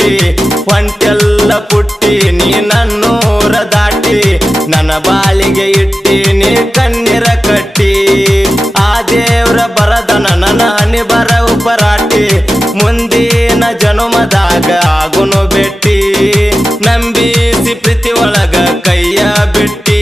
ಬಿಟ್ಟಿ ಒಂಟೆಲ್ಲ ಪುಟ್ಟಿ ನೀ ನನ್ನೂರ ದಾಟಿ, ನನ್ನ ಬಾಳಿಗೆ ಇಟ್ಟಿ ನೀ ಕಣ್ಣೀರ ಕಟ್ಟಿ. ಆ ದೇವ್ರ ಬರದನ ನನ್ನ ಹನಿ ಬರ ಉಪರಾಟಿ ಮುಂದಿನ ಜನುಮದಾಗ ಆಗುನು ಬೆಟ್ಟಿ. ನಂಬಿಸಿ ಪ್ರೀತಿ ಒಳಗ ಕೈಯ ಬಿಟ್ಟಿ,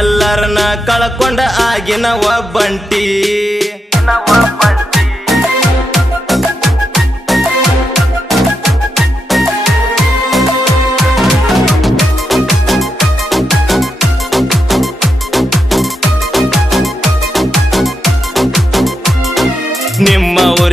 ಎಲ್ಲರನ್ನ ಕಳ್ಕೊಂಡ ಆಗಿನ ಒಬ್ಬಂಟಿ.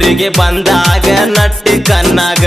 ಊರಿಗೆ ಬಂದಾಗ ನಟ್ಟಿ ಕಣ್ಣಾಗ,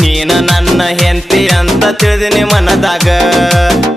ನೀನ ನನ್ನ ಹೆಂಡತಿ ಅಂತ ತಿಳಿದಿನಿ ಮನದಾಗ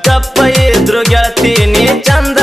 ತಪ್ಪ ಇದ್ರು ಗೆಳತಿ, ನೀ ಚಂದ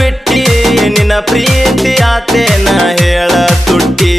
ಬಿಟ್ಟಿ. ನಿನ್ನ ಪ್ರೀತಿ ಆತೇನ ಹೇಳ ತುಟ್ಟಿ.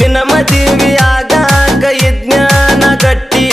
ನಿನ್ನ ಮದುವೆ ಆಗಾಕ ಯಜ್ಞಾನ ಕಟ್ಟಿ.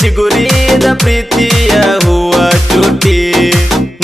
ಚಿಗುರಿದ ಪ್ರೀತಿಯ ಹೂವ ಚುಟ್ಟಿ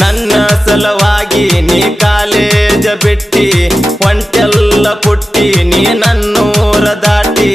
ನನ್ನ ಸಲುವಾಗಿ ನೀ ಕಾಲೇಜ ಬಿಟ್ಟಿ. ಒಂಟೆಲ್ಲ ಪುಟ್ಟಿ, ನೀ ನನ್ನೂರ ದಾಟಿ.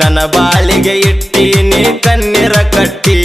ನನ್ನ ಬಾಳಿಗೆ ಇಟ್ಟಿ, ನೀ ಕಣ್ಣೀರ ಕಟ್ಟಿ.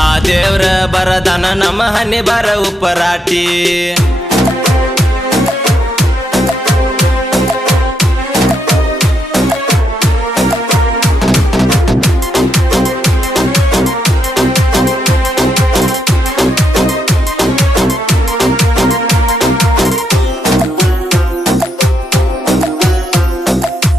ಆ ದೇವ್ರ ಬರದನ ನಮ್ಮ ಹನಿ ಬರ ಉಪರಾಟಿ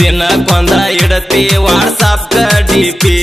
ದಿನಕ್ಕೊಂದ ಇಡತಿ ವಾಟ್ಸಾಪ್ ಡಿಪಿ.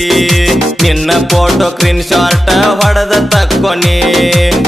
ನಿನ್ನ ಫೋಟೋ ಕ್ರೀನ್ ಶಾರ್ಟ್ ಹೊಡೆದ ತಕ್ಕೊನಿ.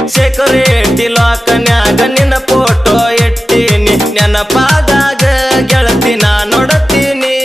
ಸೆಕ್ಯೂರಿಟಿ ಲಾಕನ್ಯಾಗ ನಿನ್ನ ಫೋಟೋ ಇಟ್ಟೀನಿ. ನೆನಪಾದಾಗ ಗೆಳತಿ ನಾ ನೋಡತೀನಿ.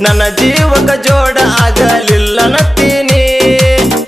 ನನ್ನ ಜೀವಕ ಜೋಡ ಆಗಲಿಲ್ಲ ನತ್ತೀನಿ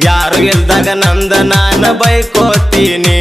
ಯಾರು ಇಲ್ದಾಗ ನಂದ ನಾನು ಬೈಕೋತೀನಿ.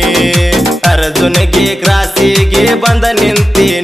ಅರ್ಜುನಿಗೆ, ಕ್ರಾಸಿಗೆ ಬಂದ ನಿಂತೀನಿ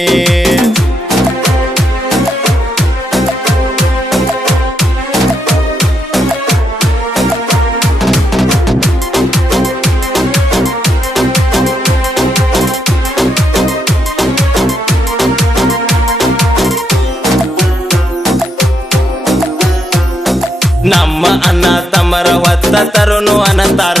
ನಮ್ಮ ಅನ್ನ ತಮ್ಮರ ಹೊತ್ತ ತರುನು ಅನಂತಾರ.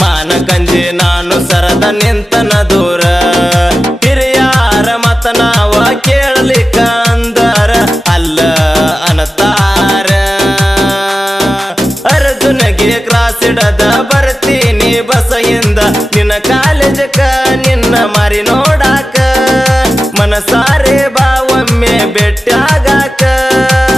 ಮಾನ ಕಂಜಿ ನಾನು ಸರದ ನಿಂತನ ದೂರ. ಹಿರಿಯಾರ ಮತ ನಾವ ಕೇಳಲಿಕ್ಕ ಅಂದರ. ಅಲ್ಲ ಅನತಾರ. ಅರ್ಜುನಗೆ ಕ್ರಾಸ್ ಇಡದ ಬರ್ತೀನಿ ಬಸಯಿಂದ. ನಿನ್ನ ಕಾಲೇಜಕ್ಕ ನಿನ್ನ ಮಾರಿ ನೋಡಾಕ. ಮನಸಾರೆ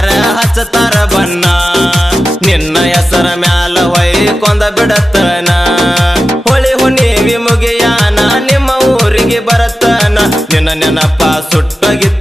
ನನಗ್ಯಾರ ಹಚ್ಚತಾರ ಬಣ್ಣ. ನಿನ್ನ ಹೆಸರ ಮ್ಯಾಲ ಹೊಯ್ಕೊಂದ ಬಿಡತನ ಹೊಳಿ ಹುಣ್ಣಿವಿ ಮುಗಿಯಾನ, ನಿಮ್ಮ ಊರಿಗೆ ಬರತನ ನಿನ್ನ ನೆನಪ ಸುಟ್ಟೋಗಿತನ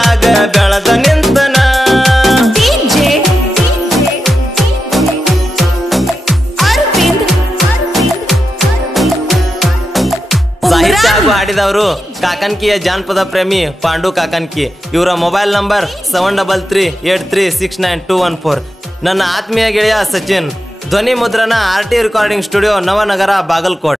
ಹಾಡಿದವರು ಕಾಕನ್ಕಿಯ ಜಾನಪದ ಪ್ರೇಮಿ ಪಾಂಡು ಕಾಕನ್ಕಿ. ಇವರ mobile number seven double three eight three six nine two one four. ನನ್ನ ಆತ್ಮೀಯ ಗೆಳೆಯ ಸಚಿನ್. ಧ್ವನಿ ಮುದ್ರಣ R T recording studio Navanagar Bagalkot.